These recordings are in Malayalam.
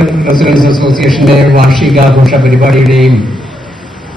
റെസിഡൻസ് അസോസിയേഷന്റെ വാർഷികാഘോഷ പരിപാടിയുടെയും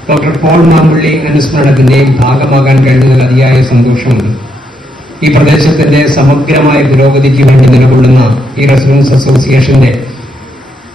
ഡോക്ടർ പോൾ മാമ്പള്ളി അനുസ്മരണത്തിന്റെയും ഭാഗമാകാൻ കഴിഞ്ഞതിൽ അതിയായ സന്തോഷമുണ്ട്. ഈ പ്രദേശത്തിന്റെ സമഗ്രമായ പുരോഗതിക്ക് വേണ്ടി നിലകൊള്ളുന്ന ഈ റെസിഡൻസ് അസോസിയേഷന്റെ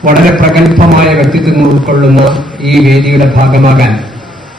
വളരെ പ്രഗത്ഭമായ വ്യക്തിത്വം ഉൾക്കൊള്ളുന്ന ഈ വേദിയുടെ ഭാഗമാകാൻ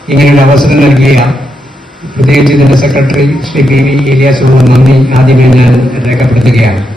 ഇങ്ങനെയൊരു അവസരം നൽകിയ പ്രത്യേകിച്ച് ഇതിന്റെ സെക്രട്ടറി ശ്രീ പി വി ഏലിയാസിനുള്ള നന്ദി. ആദ്യമേ ഞാൻ രേഖപ്പെടുത്തുകയാണ്.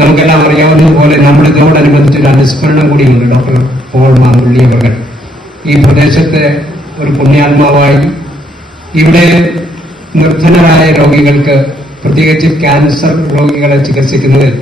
നമുക്കെല്ലാം അറിയാവുന്നതുപോലെ നമ്മൾ ഇതോടനുബന്ധിച്ചൊരു അനുസ്മരണം കൂടിയുണ്ട് ഡോക്ടർ പോൾ മാമ്പുള്ളി അവർ ഈ പ്രദേശത്തെ ഒരു പുണ്യാത്മാവായി ഇവിടെ നിർധനരായ രോഗികൾക്ക് പ്രത്യേകിച്ച് ക്യാൻസർ രോഗികളെ ചികിത്സിക്കുന്നതിൽ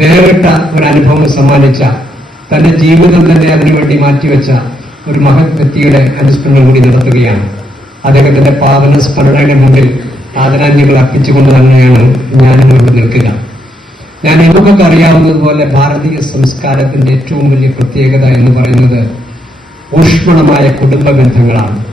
വേറിട്ട ഒരു അനുഭവം സമ്മാനിച്ച തന്റെ ജീവിതം തന്നെ അതിനുവേണ്ടി മാറ്റിവെച്ച ഒരു മഹത് വ്യക്തിയുടെ അനുസ്മരണം കൂടി നടത്തുകയാണ്. അദ്ദേഹത്തിന്റെ പാവന സ്മരണയുടെ മുമ്പിൽ ആദരാഞ്ജലികൾ അർപ്പിച്ചുകൊണ്ട് തന്നെയാണ് ഞാനും ഇവിടെ നിൽക്കുക. ഞാൻ നമുക്കൊക്കെ അറിയാവുന്നതുപോലെ ഭാരതീയ സംസ്കാരത്തിന്റെ ഏറ്റവും വലിയ പ്രത്യേകത എന്ന് പറയുന്നത് ഊഷ്മണമായ കുടുംബ ബന്ധങ്ങളാണ്.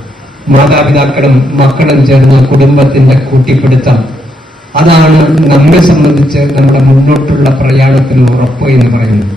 മാതാപിതാക്കളും മക്കളും ചേർന്ന കുടുംബത്തിന്റെ കൂട്ടിപ്പിടുത്തം. അതാണ് നമ്മെ സംബന്ധിച്ച് നമ്മുടെ മുന്നോട്ടുള്ള പ്രയാണത്തിന് ഉറപ്പ് എന്ന് പറയുന്നത്.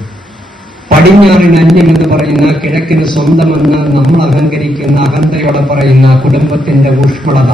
പടിഞ്ഞാറിന് അന്യം എന്ന് പറയുന്ന കിഴക്കിന് സ്വന്തമെന്ന് നമ്മൾ അഹങ്കരിക്കുന്ന അഹന്തയോടെ പറയുന്ന കുടുംബത്തിന്റെ ഊഷ്മളത.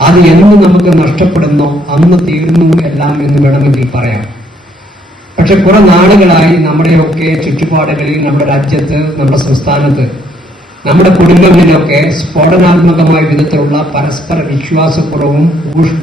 അത് എന്ന് നമുക്ക് നഷ്ടപ്പെടുന്നോ അന്ന് തീർന്നു എല്ലാം എന്ന് വേണമെങ്കിൽ പറയാം. പക്ഷെ കുറെ നാളുകളായി നമ്മുടെയൊക്കെ ചുറ്റുപാടുകളിൽ നമ്മുടെ രാജ്യത്ത് നമ്മുടെ സംസ്ഥാനത്ത് നമ്മുടെ കുടുംബങ്ങളിലൊക്കെ സ്ഫോടനാത്മകമായ വിധത്തിലുള്ള പരസ്പര വിശ്വാസക്കുറവും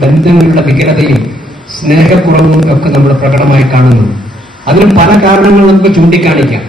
ബന്ധങ്ങളുടെ വികലതയും സ്നേഹക്കുറവും ഒക്കെ നമ്മൾ പ്രകടമായി കാണുന്നു. അതിന് പല കാരണങ്ങൾ നമുക്ക് ചൂണ്ടിക്കാണിക്കാം.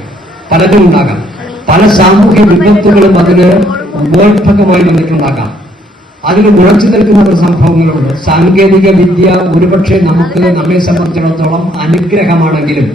പലതും ഉണ്ടാകാം. പല സാമൂഹ്യ വിപത്തുകളും അതിന് ഉപോത്ഭകമായി വന്നിട്ടുണ്ടാകാം. അതിന് ഉറച്ചു നിൽക്കുന്ന ഒരു സംഭവങ്ങളുണ്ട്. സാങ്കേതിക വിദ്യ ഒരുപക്ഷെ നമുക്ക് നമ്മെ സംബന്ധിച്ചിടത്തോളം അനുഗ്രഹമാണെങ്കിലും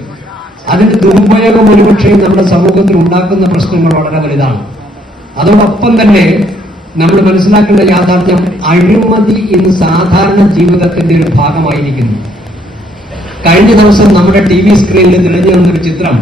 അതിന്റെ ദുരുപയോഗം ഒരുപക്ഷെ നമ്മുടെ സമൂഹത്തിൽ ഉണ്ടാക്കുന്ന പ്രശ്നങ്ങൾ വളരെ വലുതാണ്. അതോടൊപ്പം തന്നെ നമ്മൾ മനസ്സിലാക്കേണ്ട യാഥാർത്ഥ്യം അഴിമതി ഇന്ന് സാധാരണ ജീവിതത്തിന്റെ ഒരു ഭാഗമായിരിക്കുന്നു. കഴിഞ്ഞ ദിവസം നമ്മുടെ ടി വി സ്ക്രീനിൽ തെളിഞ്ഞു വന്നൊരു ചിത്രം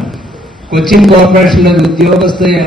കൊച്ചിൻ കോർപ്പറേഷനിലെ ഉദ്യോഗസ്ഥയെ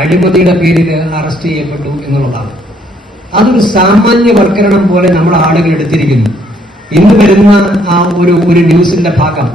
അഴിമതിയുടെ പേരിൽ അറസ്റ്റ് ചെയ്യപ്പെട്ടു എന്നുള്ളതാണ്. അതൊരു സാമാന്യവൽക്കരണം പോലെ നമ്മൾ ആളുകൾ എടുത്തിരിക്കുന്നു. ഇന്ന് വരുന്ന ആ ഒരു ഒരു ന്യൂസിന്റെ ഭാഗം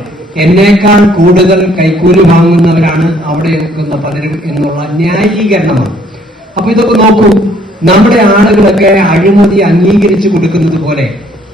എന്നേക്കാൾ കൂടുതൽ കൈക്കൂലി വാങ്ങുന്നവരാണ് അവിടെ നിൽക്കുന്ന പലരും എന്നുള്ള ന്യായീകരണമാണ്. അപ്പൊ ഇതൊക്കെ നോക്കൂ നമ്മുടെ ആളുകളൊക്കെ അഴിമതി അംഗീകരിച്ചു കൊടുക്കുന്നത് പോലെ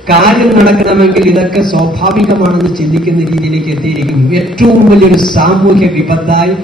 കാര്യം നടക്കണമെങ്കിൽ ഇതൊക്കെ സ്വാഭാവികമാണെന്ന് ചിന്തിക്കുന്ന രീതിയിലേക്ക് എത്തിയിരിക്കുന്നു. ഏറ്റവും വലിയൊരു സാമൂഹ്യ വിപത്തായി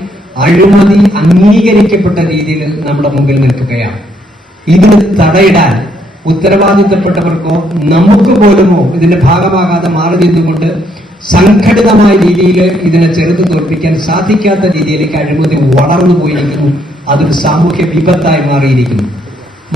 അഴിമതി അംഗീകരിക്കപ്പെട്ട രീതിയിൽ നമ്മുടെ മുമ്പിൽ നിൽക്കുകയാണ്. ഇതിന് തടയിടാൻ ഉത്തരവാദിത്തപ്പെട്ടവർക്കോ നമുക്ക് പോലുമോ ഇതിന്റെ ഭാഗമാകാതെ മാറി നിന്നുകൊണ്ട് സംഘടിതമായ രീതിയിൽ ഇതിനെ ചെറുത്ത് തോൽപ്പിക്കാൻ സാധിക്കാത്ത രീതിയിലേക്ക് അഴിമതി വളർന്നു പോയിരിക്കുന്നു. അതൊരു സാമൂഹ്യ വിപത്തായി മാറിയിരിക്കുന്നു.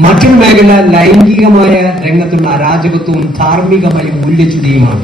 മറ്റൊരു മേഖല ലൈംഗികമായ രംഗത്തുള്ള അരാജകത്വവും ധാർമ്മികമായ മൂല്യച്യുതിയുമാണ്.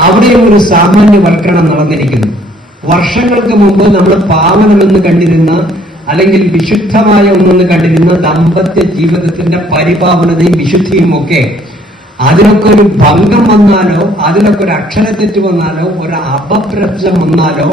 അവിടെയും ഒരു സാമാന്യവൽക്കരണം നടന്നിരിക്കുന്നു. വർഷങ്ങൾക്ക് മുമ്പ് നമ്മൾ പാവനമെന്ന് കണ്ടിരുന്ന അല്ലെങ്കിൽ വിശുദ്ധമായ ഒന്നെന്ന് കണ്ടിരുന്ന ദാമ്പത്യ ജീവിതത്തിന്റെ പരിപാവനതയും വിശുദ്ധിയും ഒക്കെ അതിനൊക്കെ ഒരു ഭംഗം വന്നാലോ അതിനൊക്കെ ഒരു അക്ഷരത്തെറ്റ് വന്നാലോ ഒരു അപപ്രശ്നം വന്നാലോ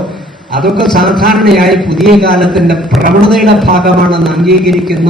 അതൊക്കെ സാധാരണയായി പുതിയ കാലത്തിന്റെ പ്രവണതയുടെ ഭാഗമാണെന്ന് അംഗീകരിക്കുന്ന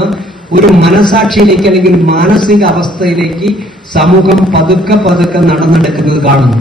ഒരു മനസാക്ഷിയിലേക്ക് അല്ലെങ്കിൽ മാനസിക അവസ്ഥയിലേക്ക് സമൂഹം പതുക്കെ പതുക്കെ നടന്നെടുക്കുന്നത് കാണുന്നു.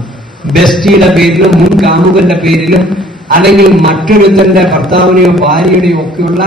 ബെസ്റ്റിയുടെ പേരിലും മുൻ കാമുകന്റെ പേരിലും അല്ലെങ്കിൽ മറ്റൊരുത്തന്റെ ഭർത്താവിനെയോ ഭാര്യയുടെയോ ഒക്കെയുള്ള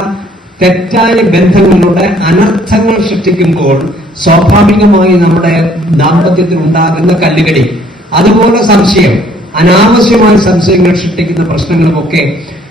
തെറ്റായ ബന്ധങ്ങളിലൂടെ അനർത്ഥങ്ങൾ സൃഷ്ടിക്കുമ്പോൾ സ്വാഭാവികമായി നമ്മുടെ ദാമ്പത്യത്തിൽ ഉണ്ടാകുന്ന കല്ലുകടി അതുപോലെ സംശയം. അനാവശ്യമായ സംശയങ്ങൾ സൃഷ്ടിക്കുന്ന പ്രശ്നങ്ങളുമൊക്കെ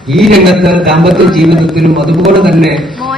ഈ രംഗത്ത് ദാമ്പത്യ ജീവിതത്തിലും അതുപോലെ തന്നെ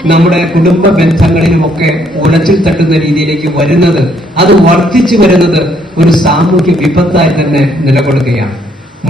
നമ്മുടെ കുടുംബ ബന്ധങ്ങളിലുമൊക്കെ ഉലച്ചിൽ തട്ടുന്ന രീതിയിലേക്ക് വരുന്നത് അത് വർദ്ധിച്ചു വരുന്നത് ഒരു സാമൂഹ്യ വിപത്തായി തന്നെ നിലകൊള്ളുകയാണ്.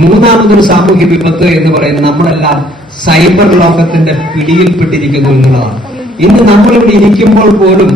മൂന്നാമതൊരു സാമൂഹ്യ വിപത്ത് എന്ന് പറയുന്നത് നമ്മളെല്ലാം സൈബർ ലോകത്തിന്റെ പിടിയിൽപ്പെട്ടിരിക്കുന്നു എന്നുള്ളതാണ്. ഇന്ന് നമ്മളിവിടെ ഇരിക്കുമ്പോൾ പോലും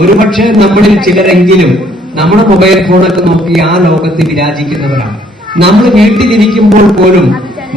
ഒരുപക്ഷെ നമ്മളിൽ ചിലരെങ്കിലും നമ്മുടെ മൊബൈൽ ഫോണൊക്കെ നോക്കി ആ ലോകത്ത് വിരാജിക്കുന്നവരാണ്. നമ്മൾ വീട്ടിലിരിക്കുമ്പോൾ പോലും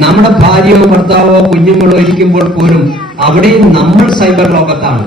നമ്മുടെ ഭാര്യയോ ഭർത്താവോ കുഞ്ഞുങ്ങളോ ഇരിക്കുമ്പോൾ പോലും അവിടെയും നമ്മൾ സൈബർ ലോകത്താണ്.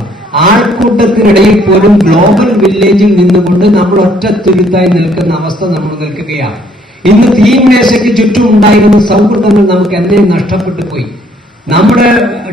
ആൾക്കൂട്ടത്തിനിടയിൽ പോലും ഗ്ലോബൽ വില്ലേജിൽ നിന്നുകൊണ്ട് നമ്മൾ ഒറ്റ തുരുത്തായി നിൽക്കുന്ന അവസ്ഥ നമ്മൾ നിൽക്കുകയാണ്. ഇന്ന് തീൻമേശയ്ക്ക് ചുറ്റും ഉണ്ടായിരുന്ന സൗഹൃദങ്ങൾ നമുക്ക് എന്നേ നഷ്ടപ്പെട്ടു പോയി. നമ്മുടെ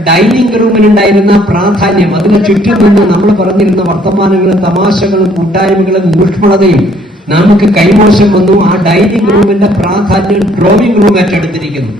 ഡൈനിങ് റൂമിനുണ്ടായിരുന്ന പ്രാധാന്യം അതിന് ചുറ്റും നിന്ന് നമ്മൾ പറഞ്ഞിരുന്ന വർത്തമാനങ്ങളും തമാശകളും കൂട്ടായ്മകളും ഊഷ്മളതയും നമുക്ക് കൈമോശം വന്നു. ആ ഡൈനിങ് റൂമിന്റെ പ്രാധാന്യം ഡ്രോയിങ് റൂം ഏറ്റെടുത്തിരിക്കുന്നു.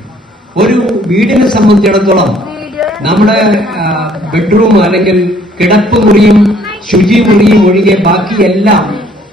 ഒരു വീടിനെ സംബന്ധിച്ചിടത്തോളം നമ്മുടെ ബെഡ്റൂം അല്ലെങ്കിൽ കിടപ്പ് മുറിയും ശുചിമുറിയും ഒഴികെ ബാക്കിയെല്ലാം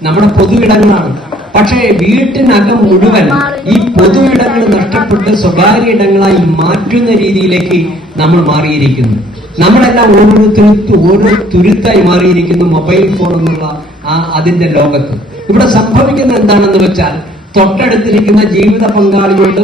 നമ്മുടെ പൊതു ഇടങ്ങളാണ് പക്ഷേ വീട്ടിനകം മുഴുവൻ ഈ പൊതു ഇടങ്ങൾ നഷ്ടപ്പെട്ട് സ്വകാര്യ ഇടങ്ങളായി മാറ്റുന്ന രീതിയിലേക്ക് നമ്മൾ മാറിയിരിക്കുന്നു. നമ്മളെല്ലാം ഓരോരുത്തരും ഓരോ തുരുത്തായി മാറിയിരിക്കുന്നു മൊബൈൽ ഫോൺ എന്നുള്ള ആ അതിന്റെ ലോകത്ത്. ഇവിടെ സംഭവിക്കുന്നത് എന്താണെന്ന് വെച്ചാൽ തൊട്ടടുത്തിരിക്കുന്ന ജീവിത പങ്കാളിയോട്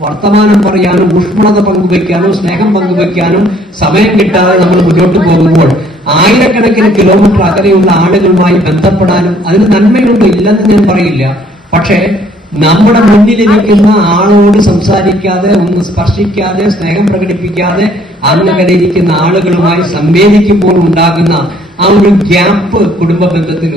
വർത്തമാനം പറയാനും ഊഷ്മളത പങ്കുവയ്ക്കാനും സ്നേഹം പങ്കുവയ്ക്കാനും സമയം കിട്ടാതെ നമ്മൾ മുന്നോട്ട് പോകുമ്പോൾ ആയിരക്കണക്കിന് കിലോമീറ്റർ അകലെയുള്ള ആളുകളുമായി ബന്ധപ്പെടാനും അതിന് നന്മയുണ്ട് ഇല്ലെന്ന് ഞാൻ പറയില്ല. പക്ഷേ നമ്മുടെ മുന്നിലിരിക്കുന്ന ആളോട് സംസാരിക്കാതെ ഒന്ന് സ്പർശിക്കാതെ സ്നേഹം പ്രകടിപ്പിക്കാതെ അങ്ങനെ ഇരിക്കുന്ന ആളുകളുമായി സംവേദിക്കുമ്പോൾ ഉണ്ടാകുന്ന ആ ഒരു ഗ്യാപ്പ് കുടുംബ ബന്ധത്തിൽ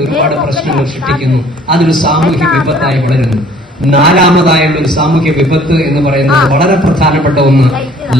ഒരുപാട് പ്രശ്നങ്ങൾ സൃഷ്ടിക്കുന്നു. അതൊരു സാമൂഹ്യ വിപത്തായി വളരുന്നു. നാലാമതായുള്ള ഒരു സാമൂഹ്യ വിപത്ത് എന്ന് പറയുന്നത് വളരെ പ്രധാനപ്പെട്ട ഒന്ന്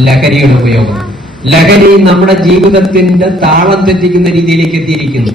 ലഹരിയുടെ ഉപയോഗം. ലഹരി നമ്മുടെ ജീവിതത്തിന്റെ താളം തെറ്റിക്കുന്ന രീതിയിലേക്ക് എത്തിയിരിക്കുന്നു.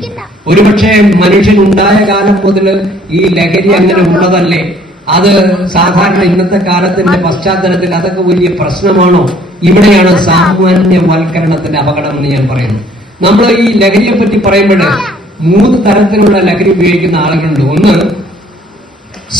ഒരുപക്ഷെ മനുഷ്യൻ ഉണ്ടായ കാലം മുതൽ ഈ ലഹരി അങ്ങനെ ഉള്ളതല്ലേ? അത് സാധാരണ ഇന്നത്തെ കാലത്തിന്റെ പശ്ചാത്തലത്തിൽ അതൊക്കെ വലിയ പ്രശ്നമാണോ? ഇവിടെയാണ് സാമാന്യവൽക്കരണത്തിന്റെ അപകടം എന്ന് ഞാൻ പറയുന്നു നമ്മൾ ഈ ലഹരിയെ പറ്റി പറയുമ്പോൾ മൂന്ന് തരത്തിലുള്ള ലഹരി ഉപയോഗിക്കുന്ന ആളുകളുണ്ട്. ഒന്ന്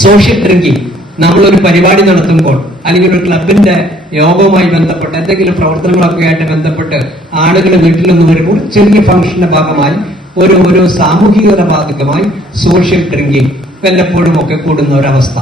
സോഷ്യൽ ഡ്രിങ്കിങ് നമ്മളൊരു പരിപാടി നടത്തുമ്പോൾ അല്ലെങ്കിൽ ഒരു ക്ലബിന്റെ യോഗവുമായി ബന്ധപ്പെട്ട് എന്തെങ്കിലും പ്രവർത്തനങ്ങളൊക്കെ ആയിട്ട് ബന്ധപ്പെട്ട് ആളുകൾ വീട്ടിൽ നിന്ന് വരുമ്പോൾ ചെറിയ ഫംഗ്ഷന്റെ ഭാഗമായി ഒരു ഒരു സാമൂഹികത ഭാഗമായി സോഷ്യൽ ഡ്രിങ്കിങ് വല്ലപ്പോഴും ഒക്കെ കൂടുന്ന ഒരവസ്ഥ.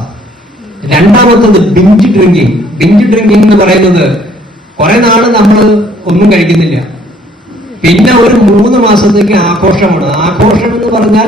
രണ്ടാമത്തത് ബിഞ്ച് ഡ്രിങ്കിങ് ബിഞ്ച് ഡ്രിങ്കിങ് എന്ന് പറയുന്നത് കുറെ നാൾ നമ്മൾ ഒന്നും കഴിക്കുന്നില്ല. പിന്നെ ഒരു മൂന്ന് മാസത്തേക്ക് ആഘോഷമാണ്. ആഘോഷം എന്ന് പറഞ്ഞാൽ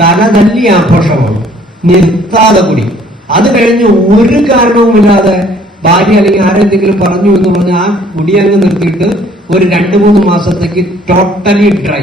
തലതല്ലി ആഘോഷമാണ്. നിർത്താതെ കൂടി. അത് കഴിഞ്ഞ് ഒരു കാരണവുമില്ലാതെ ഭാര്യ അല്ലെങ്കിൽ ആരെന്തെങ്കിലും പറഞ്ഞു എന്ന് പറഞ്ഞാൽ ആ കുടി അങ്ങ് നിർത്തിയിട്ട് ഒരു രണ്ട് മൂന്ന് മാസത്തേക്ക് ടോട്ടലി ഡ്രൈ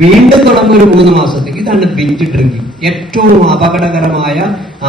വീണ്ടും തുടങ്ങുന്ന ഒരു മൂന്ന് മാസത്തേക്ക് ഇതാണ് ബിഞ്ച് ഡ്രിങ്കിങ് ഏറ്റവും അപകടകരമായ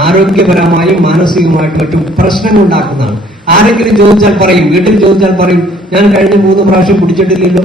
ആരോഗ്യപരമായും മാനസികമായിട്ടും ഏറ്റവും പ്രശ്നങ്ങൾ ഉണ്ടാക്കുന്നതാണ്. ആരെങ്കിലും ചോദിച്ചാൽ പറയും വീട്ടിൽ ചോദിച്ചാൽ പറയും ഞാൻ കഴിഞ്ഞ മൂന്ന് പ്രാവശ്യം കുടിച്ചിട്ടില്ലല്ലോ.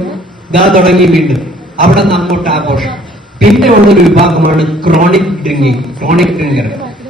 ഇതാ തുടങ്ങി വീണ്ടും. അവിടെ നിന്ന് അങ്ങോട്ട് ആഘോഷം പിന്നെ ഉള്ളൊരു വിഭാഗമാണ് ക്രോണിക് ഡ്രിങ്കിങ് ക്രോണിക് ഡ്രിങ്കർ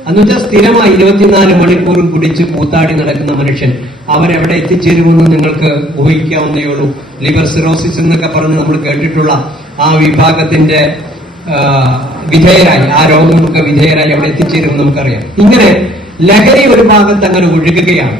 എന്ന് വെച്ചാൽ സ്ഥിരമായി ഇരുപത്തിനാല് മണിക്കൂറും കുടിച്ച് കൂത്താടി നടക്കുന്ന മനുഷ്യൻ അവരെവിടെ എത്തിച്ചേരുമെന്ന് നിങ്ങൾക്ക് ഊഹിക്കാവുന്നേ ഉള്ളൂ. ലിവർ സിറോസിസ് എന്നൊക്കെ പറഞ്ഞ് നമ്മൾ കേട്ടിട്ടുള്ള ആ വിഭാഗത്തിന്റെ വിധേയരായി ആ രോഗങ്ങൾക്ക് വിധേയരായി അവിടെ എത്തിച്ചേരുമെന്ന് നമുക്കറിയാം. ഇങ്ങനെ ലഹരി ഒരു ഭാഗത്ത് അങ്ങനെ ഒഴുകുകയാണ്.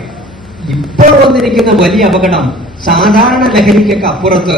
ഇപ്പോൾ വന്നിരിക്കുന്ന വലിയ അപകടം സാധാരണ ലഹരിക്കൊക്കെ അപ്പുറത്ത്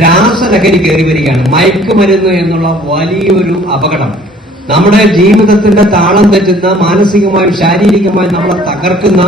രാസലഹരി കയറി വരികയാണ്. മയക്കുമരുന്ന് എന്നുള്ള വലിയൊരു അപകടം. നമ്മുടെ ജീവിതത്തിന്റെ താളം തെറ്റുന്ന മാനസികമായും ശാരീരികമായും നമ്മളെ തകർക്കുന്ന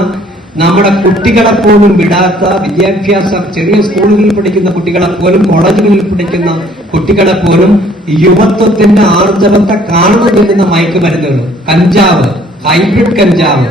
നമ്മുടെ കുട്ടികളെ പോലും വിടാത്ത വിദ്യാഭ്യാസ ചെറിയ സ്കൂളുകളിൽ പഠിക്കുന്ന കുട്ടികളെ പോലും കോളേജുകളിൽ പഠിക്കുന്ന കുട്ടികളെ പോലും യുവത്വത്തിന്റെ ആർജവത്തെ കാണുന്നു തിന്നുന്ന മയക്കുമരുന്നുകൾ കഞ്ചാവ് ഹൈബ്രിഡ് കഞ്ചാവ്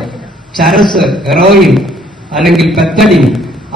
ചരസ് ഹെറോയിൻ അല്ലെങ്കിൽ പെത്തഡിൻ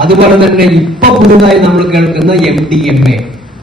അതുപോലെ തന്നെ ഇപ്പൊ പുതുതായി നമ്മൾ കേൾക്കുന്ന M D M A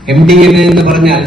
M D M A എന്ന് പറഞ്ഞാൽ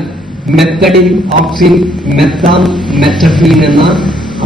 മെത്തഡിൻ ഓക്സിൻ മെത്താം മെറ്റഫീൻ എന്ന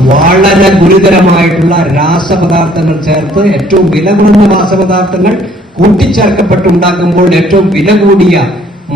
വളരെ ഗുരുതരമായിട്ടുള്ള രാസപദാർത്ഥങ്ങൾ ചേർത്ത് ഏറ്റവും വില കുറഞ്ഞ രാസപദാർത്ഥങ്ങൾ കൂട്ടിച്ചേർക്കപ്പെട്ടുണ്ടാക്കുമ്പോൾ ഏറ്റവും വില കൂടിയ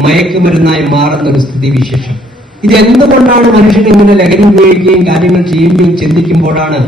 മയക്കുമരുന്നായി മാറുന്ന ഒരു സ്ഥിതിവിശേഷം ഇത് എന്തുകൊണ്ടാണ് മനുഷ്യൻ ഇങ്ങനെ ലഹരി ഉപയോഗിക്കുകയും കാര്യങ്ങൾ ചെയ്യുകയും ചിന്തിക്കുമ്പോഴാണ്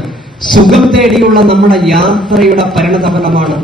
സുഖം തേടിയുള്ള നമ്മുടെ യാത്രയുടെ പരിണതഫലമാണ്?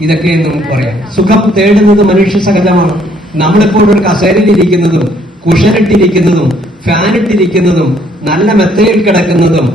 ഇതൊക്കെ നമുക്ക് പറയാം. സുഖം തേടുന്നത് മനുഷ്യ സഹജമാണ്. നമ്മളിപ്പോൾ ഒരു കസേരയിലിരിക്കുന്നതും കുഷനിട്ടിരിക്കുന്നതും ഫാനിട്ടിരിക്കുന്നതും നല്ല മെത്തയിൽ കിടക്കുന്നതും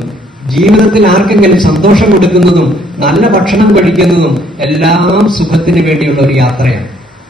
ജീവിതത്തിൽ ആർക്കെങ്കിലും സന്തോഷം കൊടുക്കുന്നതും നല്ല ഭക്ഷണം കഴിക്കുന്നതും എല്ലാം സുഖത്തിന് വേണ്ടിയുള്ള ഒരു യാത്രയാണ്.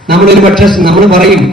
നമ്മളൊരു പക്ഷെ നമ്മൾ പറയും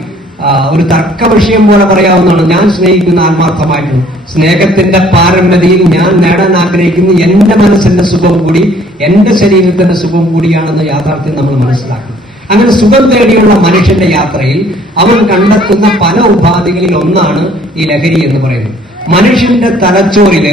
ഒരു തർക്ക വിഷയം പോലെ പറയാവുന്നതാണ്. ഞാൻ സ്നേഹിക്കുന്ന ആത്മാർത്ഥമായിട്ടും സ്നേഹത്തിന്റെ പാരമ്പര്യയിൽ ഞാൻ നേടാൻ ആഗ്രഹിക്കുന്ന എന്റെ മനസ്സിന്റെ സുഖം കൂടി എന്റെ ശരീരത്തിന്റെ സുഖം കൂടിയാണെന്ന യാഥാർത്ഥ്യം നമ്മൾ മനസ്സിലാക്കണം അങ്ങനെ സുഖം തേടിയുള്ള മനുഷ്യന്റെ യാത്രയിൽ അവൻ കണ്ടെത്തുന്ന പല ഉപാധികളിൽ ഒന്നാണ് ഈ ലഹരി എന്ന് പറയുന്നത്. മനുഷ്യന്റെ തലച്ചോറിൽ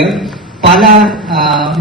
പല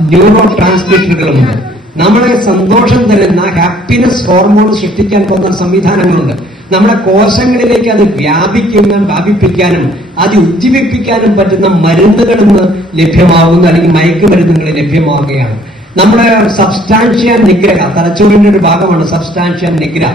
ന്യൂറോ ട്രാൻസ്മിറ്ററുകളുമുണ്ട് നമ്മളെ സന്തോഷം തരുന്ന ഹാപ്പിനെസ് ഹോർമോൺ സൃഷ്ടിക്കാൻ പോകുന്ന സംവിധാനങ്ങളുണ്ട്. നമ്മുടെ കോശങ്ങളിലേക്ക് അത് വ്യാപിക്കുന്ന വ്യാപിപ്പിക്കാനും അത് ഉജ്ജീവിപ്പിക്കാനും പറ്റുന്ന മരുന്നുകളിൽ നിന്ന് ലഭ്യമാകുന്ന അല്ലെങ്കിൽ മയക്കുമരുന്നുകൾ ലഭ്യമാവുകയാണ്. നമ്മുടെ സബ്സ്റ്റാൻഷ്യ നിഗ്രഹ തലച്ചോറിന്റെ ഒരു ഭാഗമാണ് സബ്സ്റ്റാൻഷ്യ നിഗ്രഹ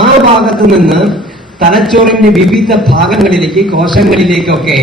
ആ ഭാഗത്ത് നിന്ന് തലച്ചോറിന്റെ വിവിധ ഭാഗങ്ങളിലേക്ക് കോശങ്ങളിലേക്കൊക്കെ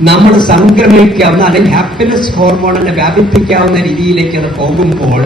നമ്മൾ സംക്രമിക്കാവുന്ന അല്ലെങ്കിൽ ഹാപ്പിനെസ് ഹോർമോണിനെ വ്യാപിപ്പിക്കാവുന്ന രീതിയിലേക്ക് അത് പോകുമ്പോൾ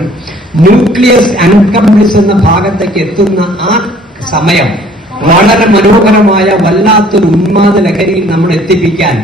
ന്യൂക്ലിയസ് അൺകംപ്ലീസ് എന്ന ഭാഗത്തേക്ക് എത്തുന്ന ആ സമയം വളരെ മനോഹരമായ വല്ലാത്തൊരു ഉന്മാദ ലഹരിയിൽ നമ്മൾ എത്തിപ്പിക്കാൻ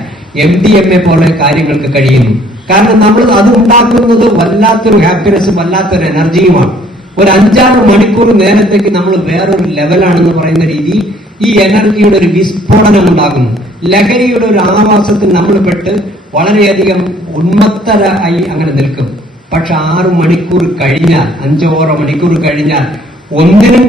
എം ഡി എം എ പോലെ കാര്യങ്ങൾക്ക് കഴിയുന്നു. കാരണം നമ്മൾ അത് ഉണ്ടാക്കുന്നത് വല്ലാത്തൊരു ഹാപ്പിനെസ്സും വല്ലാത്തൊരു എനർജിയുമാണ് ഒരു അഞ്ചാറ് മണിക്കൂർ നേരത്തേക്ക് നമ്മൾ വേറൊരു ലെവലാണെന്ന് പറയുന്ന രീതി ഈ എനർജിയുടെ ഒരു വിസ്ഫോടനം ഉണ്ടാകുന്നു ലഹരിയുടെ ഒരു ആവാസത്തിൽ നമ്മൾ പെട്ട് വളരെയധികം ഉന്മത്തരായി അങ്ങനെ നിൽക്കും. പക്ഷെ ആറ് മണിക്കൂർ കഴിഞ്ഞാൽ അഞ്ചോ മണിക്കൂർ കഴിഞ്ഞാൽ ഒന്നിനും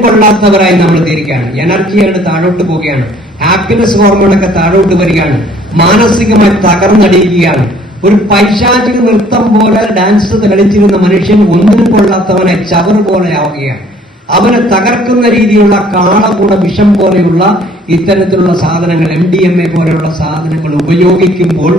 കൊള്ളാത്തവരായി നമ്മൾ തീരുകയാണ്. എനർജിയാണ് താഴോട്ട് പോവുകയാണ്. ഹാപ്പിനെസ് ഹോർമോണൊക്കെ താഴോട്ട് വരികയാണ്. മാനസികമായി തകർന്നടിയുകയാണ്. ഒരു പൈശാചിക നൃത്തം പോലെ ഡാൻസ് കളിച്ചിരുന്ന മനുഷ്യൻ ഒന്നിനും കൊള്ളാത്തവനെ ചവർ പോലെ ആവുകയാണ്. അവനെ തകർക്കുന്ന രീതിയിലുള്ള കാളകൂട വിഷം പോലെയുള്ള ഇത്തരത്തിലുള്ള സാധനങ്ങൾ എം ഡി എം എ പോലെയുള്ള സാധനങ്ങൾ ഉപയോഗിക്കുമ്പോൾ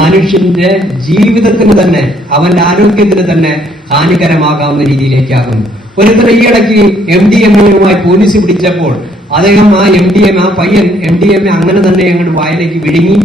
മനുഷ്യന്റെ ജീവിതത്തിന് തന്നെ അവന്റെ ആരോഗ്യത്തിന് തന്നെ ഹാനികരമാകാവുന്ന രീതിയിലേക്കാകുന്നു. ഒരുത്തരം ഈയിടയ്ക്ക് എം ഡി എം എയുമായി പോലീസ് പിടിച്ചപ്പോൾ അദ്ദേഹം ആ എം ഡി എം ആ പയ്യൻ എം ഡി എം എ അങ്ങനെ തന്നെ അങ്ങോട്ട് വായിലേക്ക് വിഴുങ്ങി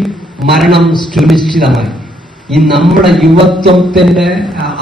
മരണം സുനിശ്ചിതമായി. ഈ നമ്മുടെ യുവത്വത്തിന്റെ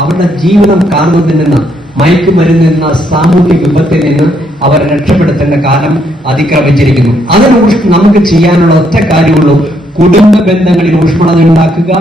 അവരുടെ ജീവിതം കാണുന്നതിൽ നിന്ന് മയക്കുമരുന്നിൽ എന്ന സാമൂഹ്യ വിപത്തിൽ നിന്ന് അവർ രക്ഷപ്പെടുത്തേണ്ട കാലം അതിക്രമിച്ചിരിക്കുന്നു. അതിന് നമുക്ക് ചെയ്യാനുള്ള ഒറ്റ കാര്യമുള്ളൂ കുടുംബ ബന്ധങ്ങളിൽ ഊഷ്മളത ഉണ്ടാക്കുക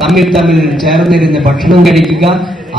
തമ്മിൽ തമ്മിൽ ചേർന്നിരുന്ന് ഭക്ഷണം കഴിക്കുക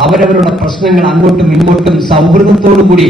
അവരവരുടെ പ്രശ്നങ്ങൾ അങ്ങോട്ടും ഇങ്ങോട്ടും സൗഹൃദത്തോടു കൂടി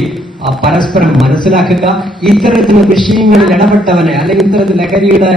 പരസ്പരം മനസ്സിലാക്കുക. ഇത്തരത്തിലുള്ള വിഷയങ്ങളിൽ ഇടപെട്ടവനെ അല്ലെങ്കിൽ ഇത്തരത്തിൽ ലഹരിയുടെ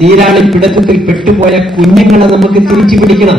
നീരാളി പിടുത്തത്തിൽ പെട്ടുപോയ കുഞ്ഞുങ്ങളെ നമുക്ക് തിരിച്ചു പിടിക്കണം.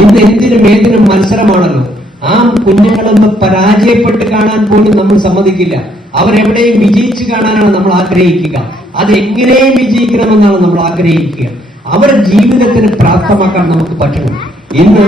ഇന്ന് എന്തിനും ഏതിനും മത്സരമാണല്ലോ. ആ കുഞ്ഞുങ്ങളൊന്ന് പരാജയപ്പെട്ട് കാണാൻ പോലും നമ്മൾ സമ്മതിക്കില്ല. അവരെവിടെയും വിജയിച്ചു കാണാനാണ് നമ്മൾ ആഗ്രഹിക്കുക. അത് എങ്ങനെയും വിജയിക്കണമെന്നാണ് നമ്മൾ ആഗ്രഹിക്കുക. അവർ ജീവിതത്തിന് പ്രാപ്തമാക്കാൻ നമുക്ക് പറ്റണം. ഇന്ന്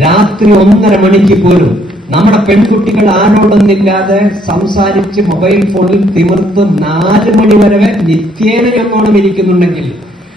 രാത്രി ഒന്നര മണിക്ക് പോലും നമ്മുടെ പെൺകുട്ടികൾ ആരോടൊന്നില്ലാതെ സംസാരിച്ച് മൊബൈൽ ഫോണിൽ തിമിർത്ത് നാല് മണി വരെ നിത്യേന എന്നോണം ഇരിക്കുന്നുണ്ടെങ്കിൽ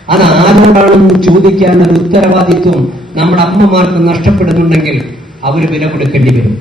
അത് ആരോടാണെന്ന് ചോദിക്കാൻ ഒരു ഉത്തരവാദിത്വം നമ്മുടെ അമ്മമാർക്ക് നഷ്ടപ്പെടുന്നുണ്ടെങ്കിൽ അവർ വില കൊടുക്കേണ്ടി വരും.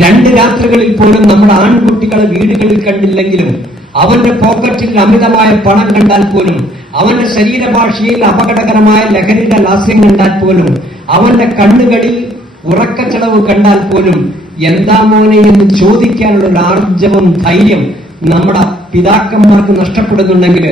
രണ്ട് രാത്രികളിൽ പോലും നമ്മുടെ ആൺകുട്ടികളെ വീടുകളിൽ കണ്ടില്ലെങ്കിലും അവന്റെ പോക്കറ്റിൽ അമിതമായ പണം കണ്ടാൽ പോലും അവന്റെ ശരീരഭാഷയിൽ അപകടകരമായ ലഹരിയുടെ ലാസ്യം കണ്ടാൽ പോലും അവന്റെ കണ്ണുകളിൽ ഉറക്കച്ചടവ് കണ്ടാൽ പോലും എന്താ മോനെ എന്ന് ചോദിക്കാനുള്ള ഒരു ആർജവം ധൈര്യം നമ്മുടെ പിതാക്കന്മാർക്ക് നഷ്ടപ്പെടുന്നുണ്ടെങ്കിൽ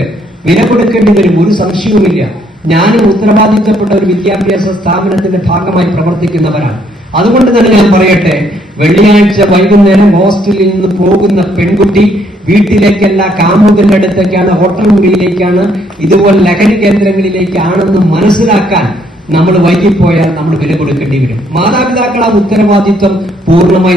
വില കൊടുക്കേണ്ടി വരും. ഒരു സംശയവുമില്ല. ഞാനും ഉത്തരവാദിത്തപ്പെട്ട ഒരു വിദ്യാഭ്യാസ സ്ഥാപനത്തിന്റെ ഭാഗമായി പ്രവർത്തിക്കുന്നവരാണ്. അതുകൊണ്ട് തന്നെ ഞാൻ പറയട്ടെ വെള്ളിയാഴ്ച വൈകുന്നേരം ഹോസ്റ്റലിൽ നിന്ന് പോകുന്ന പെൺകുട്ടി വീട്ടിലേക്കല്ല കാമുകന്റെ അടുത്തേക്കാണ് ഹോട്ടൽ മുറിയിലേക്കാണ് ഇതുപോലെ ലഹരി കേന്ദ്രങ്ങളിലേക്കാണെന്ന് മനസ്സിലാക്കാൻ നമ്മൾ വൈകിപ്പോയാൽ നമ്മൾ വില കൊടുക്കേണ്ടി വരും. മാതാപിതാക്കൾ ആ ഉത്തരവാദിത്വം പൂർണമായി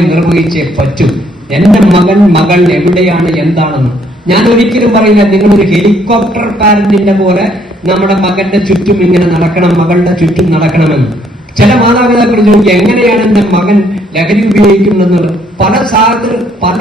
നിർവഹിച്ചേ പറ്റും. എന്റെ മകൻ മകൾ എവിടെയാണ് എന്താണെന്ന് ഞാൻ ഒരിക്കലും പറയില്ല നിങ്ങളൊരു ഹെലികോപ്റ്റർ പാരന്റിന്റെ പോലെ നമ്മുടെ മകന്റെ ചുറ്റും ഇങ്ങനെ നടക്കണം മകളുടെ ചുറ്റും നടക്കണമെന്ന്. ചില മാതാപിതാക്കൾ ചോദിക്കുക എങ്ങനെയാണ് എന്റെ മകൻ ലഹരി ഉപയോഗിക്കുന്നതെന്നുള്ളത് പല സാധ്യത പല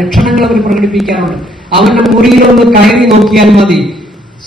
ലക്ഷണങ്ങൾ അവർ പ്രകടിപ്പിക്കാറുണ്ട്. അവന്റെ മുറിയിലൊന്ന് കയറി നോക്കിയാൽ മതി.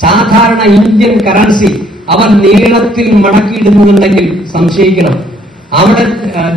സാധാരണ ഇന്ത്യൻ കറൻസി അവൻ നീളത്തിൽ മടക്കിയിടുന്നുണ്ടെങ്കിൽ സംശയിക്കണം. അവിടെ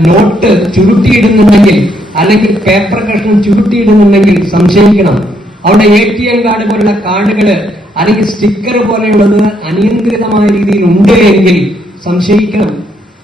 നോട്ട് ചുരുട്ടിയിടുന്നുണ്ടെങ്കിൽ അല്ലെങ്കിൽ പേപ്പർ കഷ്ണം ചുരുട്ടിയിടുന്നുണ്ടെങ്കിൽ സംശയിക്കണം. അവിടെ എ ടി എം കാർഡ് പോലുള്ള കാർഡുകൾ അല്ലെങ്കിൽ സ്റ്റിക്കർ പോലെയുള്ളത് അനിയന്ത്രിതമായ രീതിയിൽ ഉണ്ട് എങ്കിൽ സംശയിക്കണം.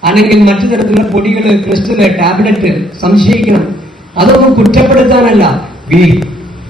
അല്ലെങ്കിൽ മറ്റു തരത്തിലുള്ള പൊടികൾ ക്രിസ്റ്റൽ ടാബ്ലറ്റ് സംശയിക്കണം. അതൊന്നും കുറ്റപ്പെടുത്താനല്ല.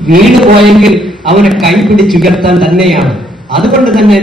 വീണു പോയെങ്കിൽ അവനെ കൈപിടിച്ചുയർത്താൻ തന്നെയാണ്. അതുകൊണ്ട് തന്നെ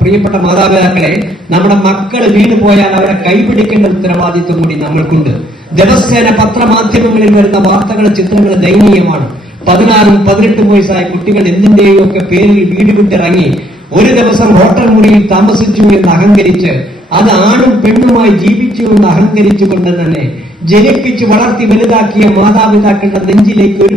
പ്രിയപ്പെട്ട മാതാപിതാക്കളെ നമ്മുടെ മക്കൾ വീണ് പോയാൽ അവരെ കൈപിടിക്കേണ്ട ഉത്തരവാദിത്വം കൂടി നമ്മൾക്കുണ്ട്. ദിവസേന പത്രമാധ്യമങ്ങളിൽ വരുന്ന വാർത്തകൾ ചിത്രങ്ങൾ ദയനീയമാണ്. പതിനാറും പതിനെട്ടും വയസ്സായ കുട്ടികൾ എന്തിന്റെയും ഒക്കെ പേരിൽ വീട് വിട്ടിറങ്ങി ഒരു ദിവസം ഹോട്ടൽ മുറിയിൽ താമസിച്ചു എന്ന് അഹങ്കരിച്ച് അത് ആണും പെണ്ണുമായി ജീവിച്ചു എന്ന് അഹങ്കരിച്ചുകൊണ്ട് തന്നെ ജനിപ്പിച്ച് വളർത്തി വലുതാക്കിയ മാതാപിതാക്കളുടെ നെഞ്ചിലേക്ക് ഒരു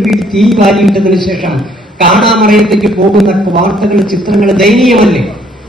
വീട് തീ വാരിയിട്ടതിന് ശേഷം കാണാമറയത്തേക്ക് പോകുന്ന വാർത്തകൾ ചിത്രങ്ങൾ ദയനീയമല്ലേ?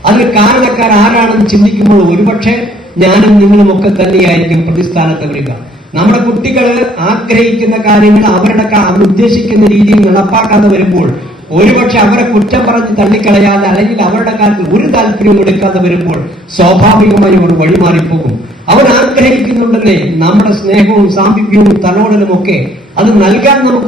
അതിന് കാരണക്കാർ ആരാണെന്ന് ചിന്തിക്കുമ്പോൾ ഒരുപക്ഷെ ഞാനും നിങ്ങളും ഒക്കെ തന്നെയായിരിക്കും പ്രതിസ്ഥാനത്ത് വരിക. നമ്മുടെ കുട്ടികൾ ആഗ്രഹിക്കുന്ന കാര്യങ്ങൾ അവരുടെ അവർ ഉദ്ദേശിക്കുന്ന രീതിയിൽ നടപ്പാക്കാതെ വരുമ്പോൾ ഒരുപക്ഷെ അവരെ കുറ്റം പറഞ്ഞ് തള്ളിക്കളയാതെ അല്ലെങ്കിൽ അവരുടെ കാര്യത്തിൽ ഒരു താല്പര്യവും എടുക്കാതെ വരുമ്പോൾ സ്വാഭാവികമായി അവർ വഴിമാറിപ്പോകും. അവർ ആഗ്രഹിക്കുന്നുണ്ടല്ലേ നമ്മുടെ സ്നേഹവും സാമീപ്യവും തലോടലും ഒക്കെ അത് നൽകാൻ നമുക്ക്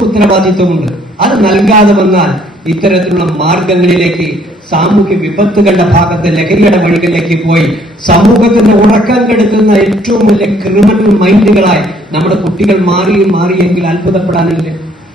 ഉത്തരവാദിത്വമുണ്ട്. അത് നൽകാതെ വന്നാൽ ഇത്തരത്തിലുള്ള മാർഗങ്ങളിലേക്ക് സാമൂഹ്യ വിപത്തുകളുടെ ഭാഗത്ത് ലഹരിയുടെ വഴികളിലേക്ക് പോയി സമൂഹത്തിന്റെ ഉറക്കം കെടുത്തുന്ന ഏറ്റവും വലിയ ക്രിമിനൽ മൈൻഡുകളായി നമ്മുടെ കുട്ടികൾ മാറിയും മാറിയെങ്കിൽ അത്ഭുതപ്പെടാനില്ല?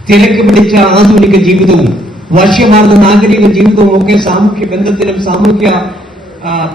തിരക്ക് പിടിച്ച ആധുനിക ജീവിതവും വശ്യമാർന്ന നാഗരിക ജീവിതവും ഒക്കെ സാമൂഹ്യ ബന്ധത്തിലും സാമൂഹ്യ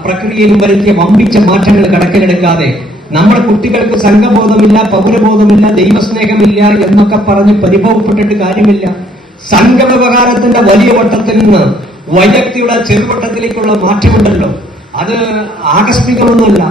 പ്രക്രിയയിലും വരുത്തിയ വമ്പിച്ച മാറ്റങ്ങൾ കണക്കിലെടുക്കാതെ നമ്മുടെ കുട്ടികൾക്ക് സംഘബോധമില്ല പൗരബോധമില്ല ദൈവസ്നേഹമില്ല എന്നൊക്കെ പറഞ്ഞ് പരിഭവപ്പെട്ടിട്ട് കാര്യമില്ല. സംഘവ്യവഹാരത്തിന്റെ വലിയ വട്ടത്തിൽ നിന്ന് വൈദഗ്ധ്യയുടെ ചെറുവട്ടത്തിലേക്കുള്ള മാറ്റമുണ്ടല്ലോ. അത് ആകസ്മികമൊന്നുമല്ല.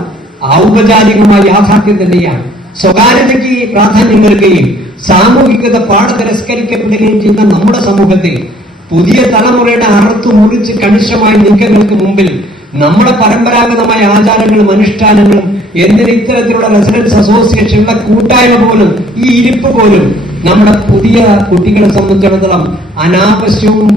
ഔപചാരികമായ യാഥാർത്ഥ്യം തന്നെയാണ്. സ്വകാര്യതയ്ക്ക് പ്രാധാന്യം നൽകുകയും സാമൂഹികത പാഠതിരസ്കരിക്കപ്പെടുകയും ചെയ്യുന്ന നമ്മുടെ സമൂഹത്തിൽ പുതിയ തലമുറയുടെ അറുത്തു മുറിച്ച് കണിശമായ നീക്കങ്ങൾക്ക് മുമ്പിൽ നമ്മുടെ പരമ്പരാഗതമായ ആചാരങ്ങളും അനുഷ്ഠാനങ്ങളും എന്തിന് ഇത്തരത്തിലുള്ള റെസിഡൻസ് അസോസിയേഷനുള്ള കൂട്ടായ്മ പോലും ഈ ഇരിപ്പ് പോലും നമ്മുടെ പുതിയ കുട്ടികളെ സംബന്ധിച്ചിടത്തോളം അനാവശ്യവും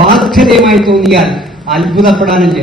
ബാധ്യതയുമായി തോന്നിയാൽ അത്ഭുതപ്പെടാനില്ല.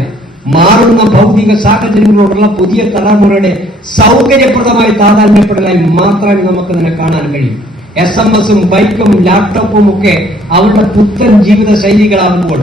മാറുന്ന ഭൗതിക സാഹചര്യങ്ങളോടുള്ള പുതിയ തലമുറയുടെ സൗകര്യപ്രദമായ താതാത്മ്യപ്പെടലായി മാത്രമേ നമുക്ക് ഇതിനെ കാണാൻ കഴിയും. എസ് എം എസും ബൈക്കും ലാപ്ടോപ്പും ഒക്കെ അവരുടെ പുത്തൻ ജീവിത ശൈലികളാകുമ്പോൾ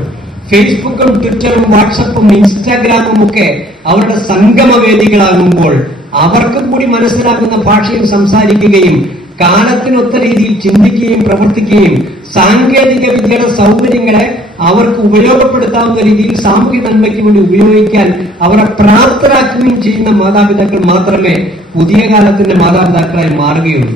ഫേസ്ബുക്കും ട്വിറ്ററും വാട്സപ്പും ഇൻസ്റ്റാഗ്രാമും ഒക്കെ അവരുടെ സംഗമവേദികളാകുമ്പോൾ അവർക്കും കൂടി മനസ്സിലാക്കുന്ന ഭാഷയിൽ സംസാരിക്കുകയും കാലത്തിനൊത്ത രീതിയിൽ ചിന്തിക്കുകയും പ്രവർത്തിക്കുകയും സാങ്കേതിക വിദ്യയുടെ സൗകര്യങ്ങളെ അവർക്ക് ഉപയോഗപ്പെടുത്താവുന്ന രീതിയിൽ സാമൂഹ്യ നന്മയ്ക്ക് വേണ്ടി ഉപയോഗിക്കാൻ അവരെ പ്രാപ്തരാക്കുകയും ചെയ്യുന്ന മാതാപിതാക്കൾ മാത്രമേ പുതിയ കാലത്തിന്റെ മാതാപിതാക്കളായി മാറുകയുള്ളൂ.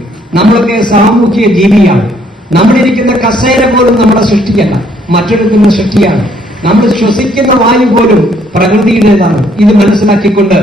നമ്മളൊക്കെ സാമൂഹ്യ ജീവിയാണ്. നമ്മളിരിക്കുന്ന കസേര പോലും നമ്മളെ സൃഷ്ടിക്കല്ല മറ്റൊരുത്തിന്റെ സൃഷ്ടിയാണ്. നമ്മൾ ശ്വസിക്കുന്ന വായു പോലും പ്രകൃതിയുടേതാണ്. ഇത് മനസ്സിലാക്കിക്കൊണ്ട്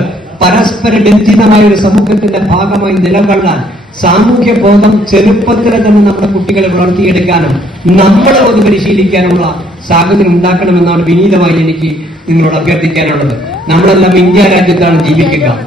പരസ്പര ബന്ധിതമായ ഒരു സമൂഹത്തിന്റെ ഭാഗമായി നിലകൊള്ളാൻ സാമൂഹ്യ ബോധം ചെറുപ്പത്തിലെ തന്നെ നമ്മുടെ കുട്ടികളെ വളർത്തിയെടുക്കാനും നമ്മളെ ഒന്ന് പരിശീലിക്കാനുള്ള സാഹചര്യം ഉണ്ടാക്കണമെന്നാണ് വിനീതമായി എനിക്ക് നിങ്ങളോട് അഭ്യർത്ഥിക്കാനുള്ളത്. നമ്മളെല്ലാം ഇന്ത്യ രാജ്യത്താണ് ജീവിക്കുക.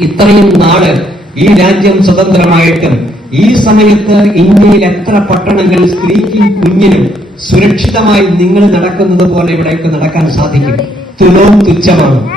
ഇത്രയും നാട് ഈ രാജ്യം സ്വതന്ത്രമായിട്ടും ഈ സമയത്ത് ഇന്ത്യയിൽ എത്ര പട്ടണങ്ങളിൽ സ്ത്രീക്കും കുഞ്ഞിനും സുരക്ഷിതമായി നിങ്ങൾ നടക്കുന്നത് പോലെ ഇവിടെയൊക്കെ നടക്കാൻ സാധിക്കും. തുലവും തുച്ഛമാണ്.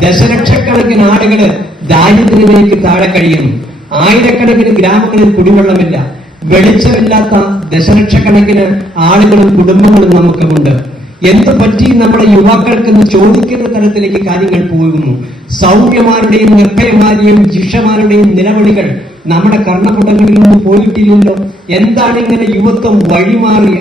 ദശലക്ഷക്കണക്കിന് ആളുകൾ ദാരിദ്ര്യത്തിലേക്ക് താഴെ കഴിയുന്നു. ആയിരക്കണക്കിന് ഗ്രാമങ്ങളിൽ കുടിവെള്ളമില്ല. വെളിച്ചമില്ലാത്ത ദശലക്ഷക്കണക്കിന് ആളുകളും കുടുംബങ്ങളും നമുക്കുമുണ്ട്. എന്ത് പറ്റി നമ്മുടെ യുവാക്കൾക്ക് എന്ന് ചോദിക്കുന്ന തരത്തിലേക്ക് കാര്യങ്ങൾ പോകുന്നു. സൗമ്യമാരുടെയും നിർഭയമാരുടെയും ജിഷമാരുടെയും നിലവിളികൾ നമ്മുടെ കർണപുടങ്ങളിൽ നിന്ന് പോയിട്ടില്ലല്ലോ. എന്താണ് ഇങ്ങനെ യുവത്വം വഴിമാറി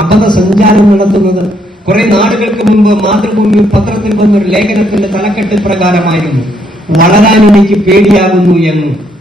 അബദ്ധ സഞ്ചാരം നടത്തുന്നത്? കുറെ നാളുകൾക്ക് മുമ്പ് മാതൃഭൂമി പത്രത്തിൽ വന്നൊരു ലേഖനത്തിന്റെ തലക്കെട്ട് പ്രകാരമായിരുന്നു. വളരാൻ എനിക്ക് പേടിയാകുന്നു എന്ന്.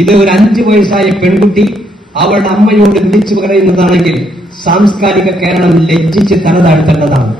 ഇത് ഒരു അഞ്ചു വയസ്സായ പെൺകുട്ടി അവളുടെ അമ്മയോട് വിളിച്ചു പറയുന്നതാണെങ്കിൽ സാംസ്കാരിക കേരളം ലജ്ജിച്ച് തലതാഴ്ത്തേണ്ടതാണ്.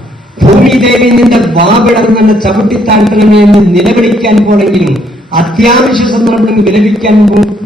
ഭൂമിദേവി നിന്റെ വാവിടർന്നെ ചവിട്ടിത്താഴ്ത്തണമേ എന്ന് നിലവിളിക്കാൻ പോണെങ്കിലും അത്യാവശ്യ സന്ദർഭം വിലപിക്കാൻ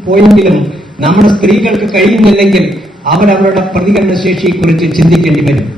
പോയെങ്കിലും നമ്മുടെ സ്ത്രീകൾക്ക് കഴിയുന്നില്ലെങ്കിൽ അവരവരുടെ പ്രതികരണ ശേഷിയെക്കുറിച്ച് ചിന്തിക്കേണ്ടി വരും.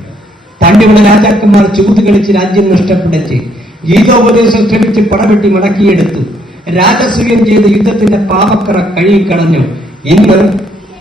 പണ്ടുള്ള രാജാക്കന്മാർ ചൂത് കളിച്ച് രാജ്യം നഷ്ടപ്പെടുത്തി ഗീതോപദേശം ശ്രമിച്ച് പടവെട്ടി മടക്കിയെടുത്തു. രാജസൂയം ചെയ്ത യുദ്ധത്തിന്റെ പാവക്കറ കഴുകിക്കളഞ്ഞു. ഇന്ന്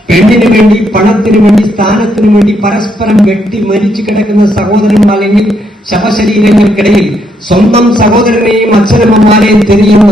പെണ്ണിനു വേണ്ടി പണത്തിനു വേണ്ടി സ്ഥാനത്തിനു വേണ്ടി പരസ്പരം വെട്ടി മരിച്ചു കിടക്കുന്ന സഹോദരന്മാർ അല്ലെങ്കിൽ ശവശരീരങ്ങൾക്കിടയിൽ സ്വന്തം സഹോദരനെയും അച്ഛനമ്മമാരെയും തിരിയുന്ന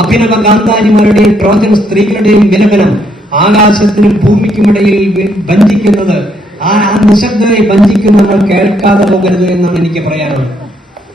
അഭിനവ ഗാന്ധാരിമാരുടെയും ട്രോജൻ സ്ത്രീകളുടെയും വിലപനം ആകാശത്തിനും ഭൂമിക്കുമിടയിൽ ബന്ധിക്കുന്നത് ആ നിശബ്ദരെ വഞ്ചിക്കുന്ന നമ്മൾ കേൾക്കാതെ പോകരുത് എന്നാണ് എനിക്ക് പറയാനുള്ളത്.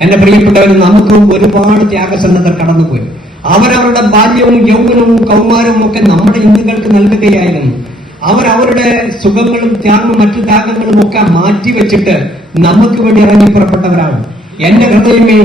എന്റെ പ്രിയപ്പെട്ടവർ നമുക്കും ഒരുപാട് ത്യാഗസന്നദ്ധർ കടന്നുപോയി. അവരവരുടെ ബാല്യവും യൗവനവും കൗമാരവും ഒക്കെ നമ്മുടെ ഹിന്ദുക്കൾക്ക് നൽകുകയായിരുന്നു. അവരവരുടെ സുഖങ്ങളും ത്യാഗവും മറ്റു ത്യാഗങ്ങളും ഒക്കെ മാറ്റിവെച്ചിട്ട് നമുക്ക് വേണ്ടി ഇറങ്ങി പുറപ്പെട്ടവരാണ് എന്റെ ഹൃദയമേ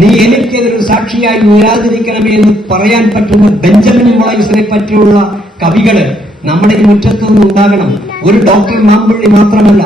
നീ എനിക്കെതിരെ സാക്ഷിയായി ഉയരാതിരിക്കണമേ എന്ന് പറയാൻ പറ്റുന്ന ബെഞ്ചമിൻ മോളൈസിനെ പറ്റിയുള്ള കവികൾ നമ്മുടെ ഈ മുറ്റത്ത് നിന്ന് ഉണ്ടാകണം ഒരു ഡോക്ടർ മാമ്പള്ളി മാത്രമല്ല.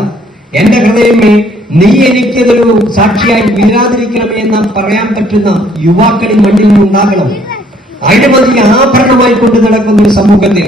എന്റെ ഹൃദയമേ നീ എനിക്കതൊരു സാക്ഷിയായി വീഴാതിരിക്കണമേ എന്ന് പറയാൻ പറ്റുന്ന യുവാക്കളിൽ മണ്ണിൽ നിന്നുണ്ടാകണം. അഴിമതി ആഭരണമായി കൊണ്ടു നടക്കുന്ന ഒരു സമൂഹത്തിൽ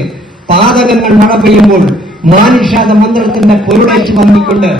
പാതകങ്ങൾ മഴ പെയ്യുമ്പോൾ മാനുഷാദ മന്ത്രത്തിന്റെ പൊരുളേറ്റ് വന്നിക്കൊണ്ട്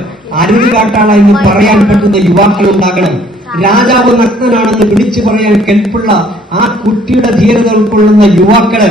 അരുവി കാട്ടാള എന്ന് പറയാൻ പറ്റുന്ന യുവാക്കൾ ഉണ്ടാകണം. രാജാവ് നഗ്നനാണെന്ന് വിളിച്ചു പറയാൻ കെൽപ്പുള്ള ആ കുട്ടിയുടെ ധീരത ഉൾക്കൊള്ളുന്ന യുവാക്കൾ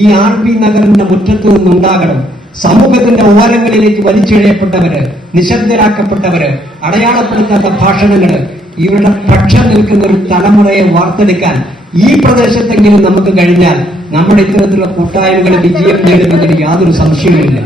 ഈ ആർ ബി നഗറിന്റെ മുറ്റത്ത് നിന്നുണ്ടാകണം. സമൂഹത്തിന്റെ ഓരങ്ങളിലേക്ക് വലിച്ചിഴയപ്പെട്ടവര് നിശബ്ദരാക്കപ്പെട്ടവര് അടയാളപ്പെടുത്താത്ത ഭാഷണങ്ങൾ ഇവരുടെ പക്ഷം നിൽക്കുന്ന ഒരു തലമുറയെ വാർത്തെടുക്കാൻ ഈ പ്രദേശത്തെങ്കിലും നമുക്ക് കഴിഞ്ഞാൽ നമ്മുടെ ഇത്തരത്തിലുള്ള കൂട്ടായ്മകൾ വിജയം നേടുന്നതിന് യാതൊരു സംശയവുമില്ല.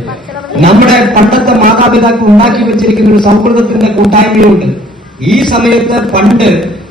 നമ്മുടെ പണ്ടത്തെ മാതാപിതാക്കൾ ഉണ്ടാക്കി വെച്ചിരിക്കുന്ന ഒരു സൗഹൃദത്തിന്റെ കൂട്ടായ്മയുണ്ട്. ഈ സമയത്ത് പണ്ട്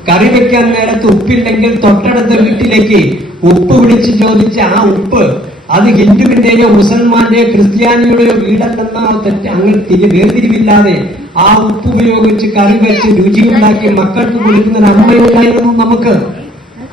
കറി വെക്കാൻ നേരത്ത് ഉപ്പില്ലെങ്കിൽ തൊട്ടടുത്ത വീട്ടിലേക്ക് ഉപ്പ് വിളിച്ച് ചോദിച്ച ആ ഉപ്പ് അത് ഹിന്ദുവിന്റെയോ മുസൽമാന്റെയോ ക്രിസ്ത്യാനിയുടെയോ വീടല്ലെന്ന തെറ്റ് അങ്ങനെ വേർതിരിവില്ലാതെ ആ ഉപ്പ് ഉപയോഗിച്ച് കറി വെച്ച് രുചിയുണ്ടാക്കി മക്കൾക്ക് കൊടുക്കുന്ന അമ്മയുണ്ടായിരുന്നു നമുക്ക്.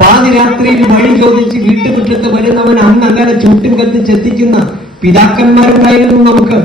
പാതിരാത്രിയിൽ വഴി ചോദിച്ച് വീട്ടുമുറ്റത്ത് വരുന്നവൻ അന്ന് അങ്ങനെ ചുട്ടും കത്തിച്ചെത്തിക്കുന്ന പിതാക്കന്മാരുണ്ടായിരുന്നു നമുക്ക്.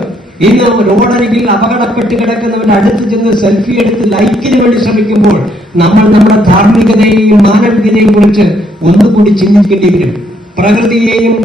ഇന്ന് റോഡരികിൽ അപകടപ്പെട്ട് കിടക്കുന്നവന്റെ അടുത്ത് ചെന്ന് സെൽഫി എടുത്ത് ലൈക്കിന് വേണ്ടി ശ്രമിക്കുമ്പോൾ നമ്മൾ നമ്മുടെ ധാർമ്മികതയെയും മാനവികതയെയും കുറിച്ച് ഒന്നുകൂടി ചിന്തിക്കേണ്ടി വരും. പ്രകൃതിയെയും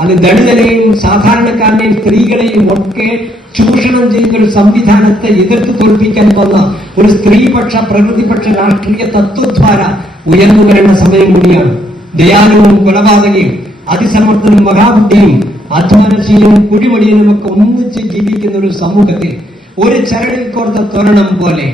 അത് ദളിതരെയും സാധാരണക്കാരനെയും സ്ത്രീകളെയും ഒക്കെ ചൂഷണം ചെയ്ത ഒരു സംവിധാനത്തെ എതിർത്ത് തോൽപ്പിക്കാൻ വന്ന ഒരു സ്ത്രീപക്ഷ പ്രകൃതിപക്ഷ രാഷ്ട്രീയ തത്വദ്വാര ഉയർന്നു വരേണ്ട സമയം കൂടിയാണ്. ദയാലുവും കൊലപാതകയും അതിസമർത്ഥനും മഹാബുദ്ധിയും അധ്വാനശീലവും കുടിമടിയനും ഒക്കെ ഒന്നിച്ച് ജീവിക്കുന്ന ഒരു സമൂഹത്തിൽ ഒരു ചരടിൽ കോർത്ത തൊരണം പോലെ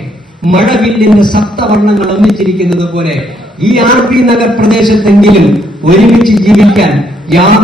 മഴവില്ലിന്റെ സപ്തവർണങ്ങൾ ഒന്നിച്ചിരിക്കുന്നത് പോലെ ഈ ആർ പി നഗർ പ്രദേശത്തെങ്കിലും ഒരുമിച്ച് ജീവിക്കാൻ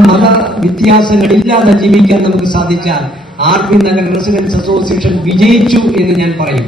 മത വ്യത്യാസങ്ങളില്ലാതെ ജീവിക്കാൻ നമുക്ക് സാധിച്ചാൽ ആർ നഗർ റെസിഡൻസ് അസോസിയേഷൻ വിജയിച്ചു എന്ന് ഞാൻ പറയും.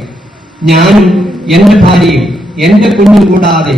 ഞാനും എന്റെ ഭാര്യയും എന്റെ കുഞ്ഞും കൂടാതെ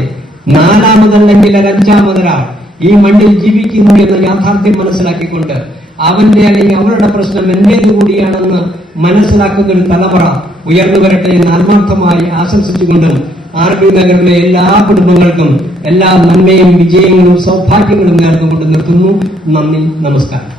നാലാമതല്ലെങ്കിൽ അഞ്ചാമതൊരാൾ ഈ മണ്ണിൽ ജീവിക്കുന്നു എന്ന യാഥാർത്ഥ്യം മനസ്സിലാക്കിക്കൊണ്ട് അവന്റെ അല്ലെങ്കിൽ അവരുടെ പ്രശ്നം എന്റേത് കൂടിയാണെന്ന് മനസ്സിലാക്കുന്ന ഒരു തലമുറ ഉയർന്നു വരട്ടെ എന്ന് ആത്മാർത്ഥമായി ആശംസിച്ചുകൊണ്ടും ആർ ബി നഗറിലെ എല്ലാ കുടുംബങ്ങൾക്കും എല്ലാ നന്മയും വിജയങ്ങളും സൗഭാഗ്യങ്ങളും നേർന്നുകൊണ്ട് നിർത്തുന്നു. നന്ദി നമസ്കാരം.